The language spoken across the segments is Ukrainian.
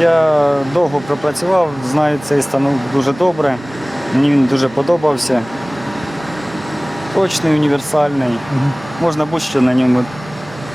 Я довго пропрацював, знаю цей станок дуже добре. Мені він дуже подобався. Точний, універсальний. Можна будь-що на ньому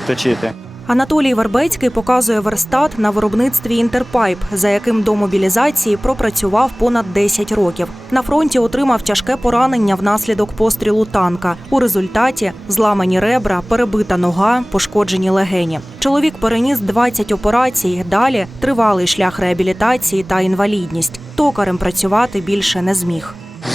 точити. Анатолій Вербецький показує верстат на виробництві Інтерпайп, за яким до мобілізації пропрацював понад 10 років. На фронті отримав тяжке поранення внаслідок пострілу танка. У результаті зламані ребра, перебита нога, пошкоджені легені. Чоловік переніс 20 операцій. Далі тривалий шлях реабілітації та інвалідність. Токарем працювати більше не зміг. В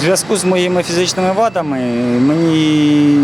зв'язку з моїми фізичними вадами мені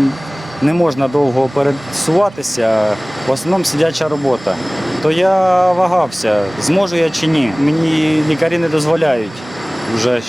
не можна довго пересуватися, в основному сидяча робота. То я вагався, зможу я чи ні. Мені лікарі не дозволяють вже,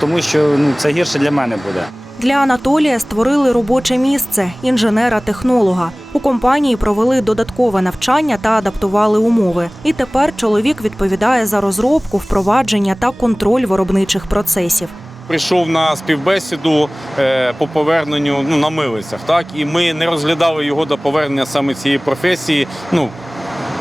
тому що ну, це гірше для мене буде. Для Анатолія створили робоче місце інженера-технолога. У компанії провели додаткове навчання та адаптували умови. І тепер чоловік відповідає за розробку, впровадження та контроль виробничих процесів. Прийшов на співбесіду е, по поверненню ну, на милицях. Так? І ми не розглядали його до повернення саме цієї професії ну,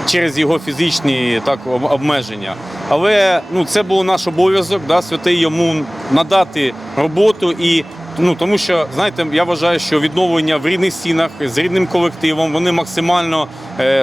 через його фізичні так, обмеження. Але ну, це був наш обов'язок, да, святий йому надати роботу і. Ну тому що знаєте, я вважаю, що відновлення в рідних стінах з рідним колективом вони максимально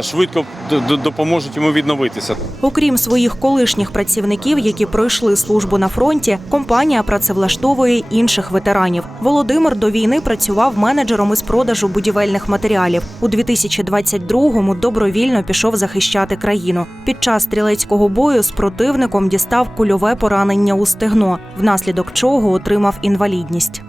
швидко д- д- допоможуть йому відновитися. Окрім своїх колишніх працівників, які пройшли службу на фронті, компанія працевлаштовує інших ветеранів. Володимир до війни працював менеджером із продажу будівельних матеріалів. У 2022-му добровільно пішов захищати країну. Під час стрілецького бою з противником дістав кульове поранення у стегно, внаслідок чого отримав інвалідність.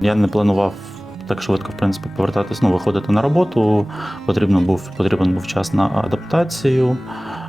Я не планував так швидко, в принципі, повертатись, ну, виходити на роботу. Потрібно був, потрібен був час на адаптацію.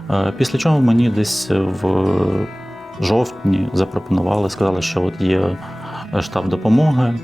Е, Після чого мені десь в жовтні запропонували, сказали, що от є штаб допомоги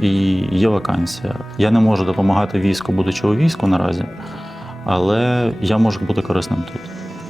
і є вакансія. Я не можу допомагати війську, будучи у війську наразі, але я можу бути корисним тут.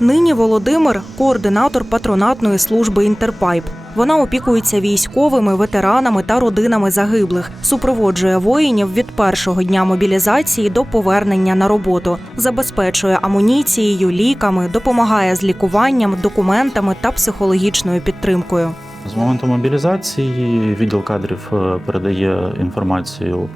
Нині Володимир координатор патронатної служби Інтерпайп. Вона опікується військовими, ветеранами та родинами загиблих, супроводжує воїнів від першого дня мобілізації до повернення на роботу, забезпечує амуніцією, ліками, допомагає з лікуванням, документами та психологічною підтримкою. З моменту мобілізації відділ кадрів е, передає інформацію,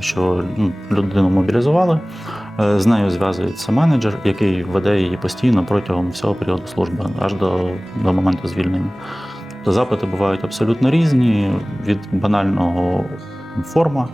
що ну, людину мобілізували. Е, З нею зв'язується менеджер, який веде її постійно протягом всього періоду служби, аж до, до моменту звільнення. То запити бувають абсолютно різні: від банального форма,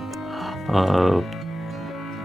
е,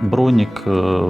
бронік. е,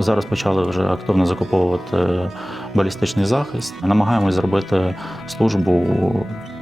Зараз почали вже активно закуповувати балістичний захист. Намагаємось зробити службу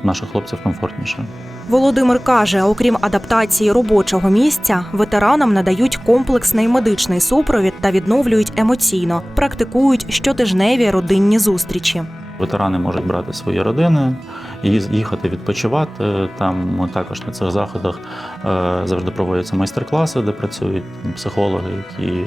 наших хлопців комфортніше. Володимир каже, окрім адаптації робочого місця, ветеранам надають комплексний медичний супровід та відновлюють емоційно, практикують щотижневі родинні зустрічі. Ветерани можуть брати свої родини і їхати відпочивати. Там також на цих заходах е, завжди проводяться майстер-класи, де працюють психологи, які е,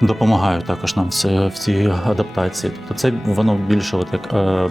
допомагають також нам в цій адаптації. Тобто це воно більше от як е,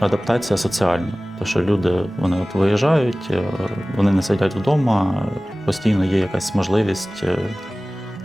адаптація соціальна. Тому що люди вони от виїжджають, е, вони не сидять вдома, постійно є якась можливість е,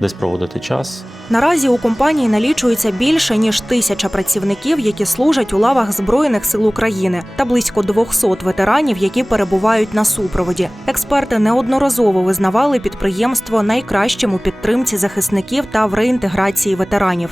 десь проводити час. Наразі у компанії налічується більше ніж тисяча працівників, які служать у лавах збройних сил України, та близько 200 ветеранів, які перебувають на супроводі. Експерти неодноразово визнавали підприємство найкращим у підтримці захисників та в реінтеграції ветеранів.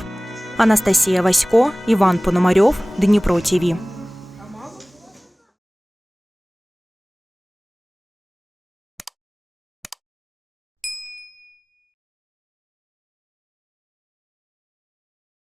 Анастасія Васько, Іван Пономарьов, Дніпро ТІВІ.